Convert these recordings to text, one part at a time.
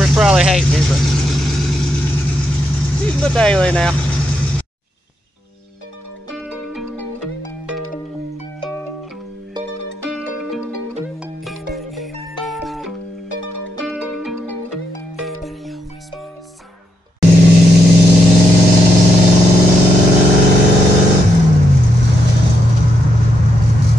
neighbors probably hate me, but he's my daily now.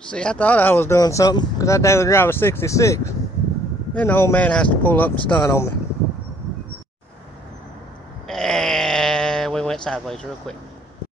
See, I thought I was doing something because I daily drive a 66. Then the old man has to pull up and stun on me. And we went sideways real quick.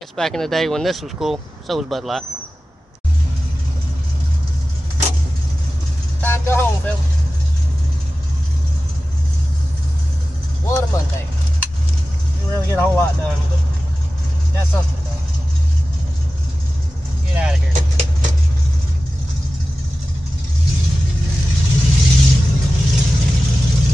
It's back in the day when this was cool, so was Bud Light. Time to go home, Phil. What a Monday. Didn't really get a whole lot done, but got something done. Get out of here.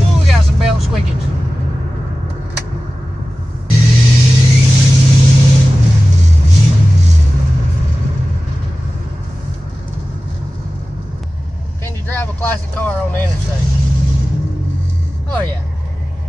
Ooh, we got some belt squeakage. You drive a classic car on the interstate? Oh yeah,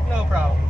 no problem.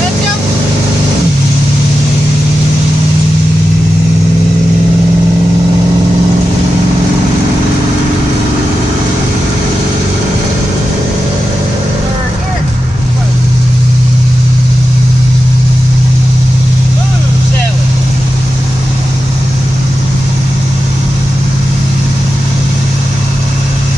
Let's go.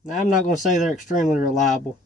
Now, I'm not going to say they're extremely reliable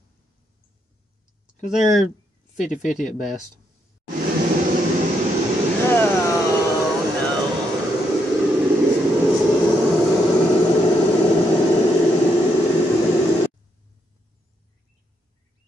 because they're 50 50 at best. Oh,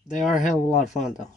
they are a hell of a lot of fun, though.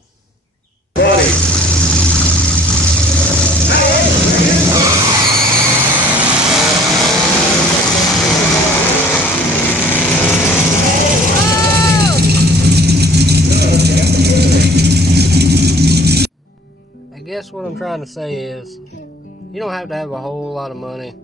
I guess what I'm trying to say is you don't have to have a whole lot of money,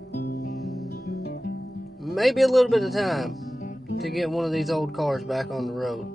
maybe a little bit of time to get one of these old cars back on the road.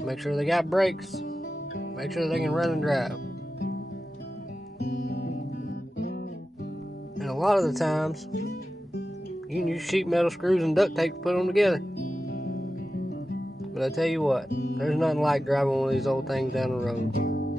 Make sure they got brakes, make sure they can run and drive. And a lot of the times, you can use sheet metal screws and duct tape to put them together. But I tell you what, there's nothing like driving one of these old things down the road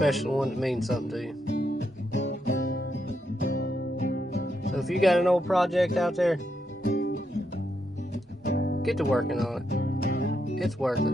especially one that means something to you. So if you got an old project out there, get to working on it. It's worth it.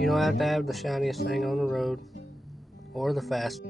You don't have to have the shiniest thing on the road or the fastest.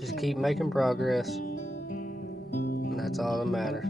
Just keep making progress. And that's all that matters.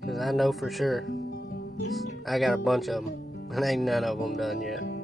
Because I know for sure I got a bunch of them, and ain't none of them done yet.